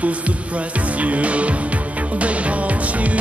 People suppress you, they haunt you,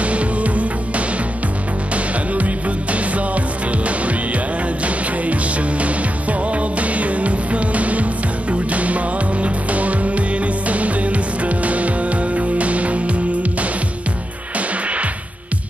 and reap a disaster. Re-education for the infants who demanded for an innocent instant.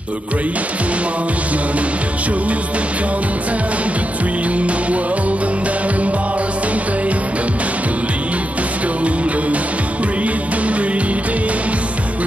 The great commandment shows the content between the world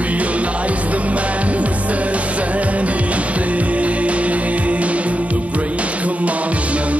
The man who says and he played the great commander.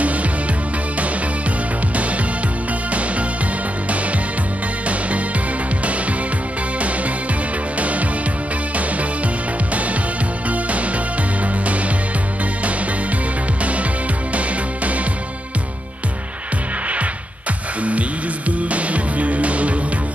The need is believe you,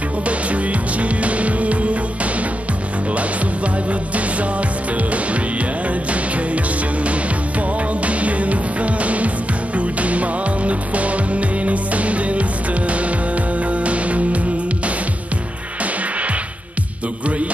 or they treat you the great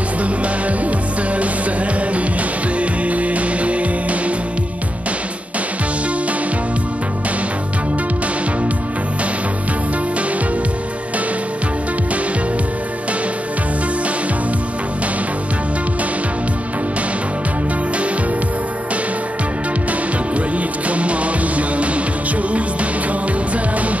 commandment shows the content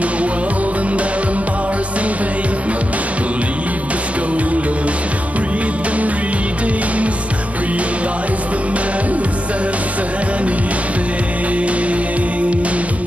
the world and their embarrassing pavement. Believe the scholars, read the readings, realize the anything.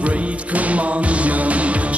Great commandment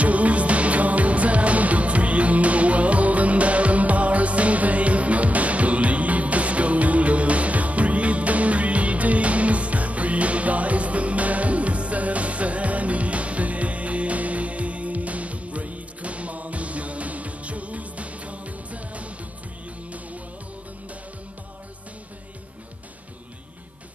the man who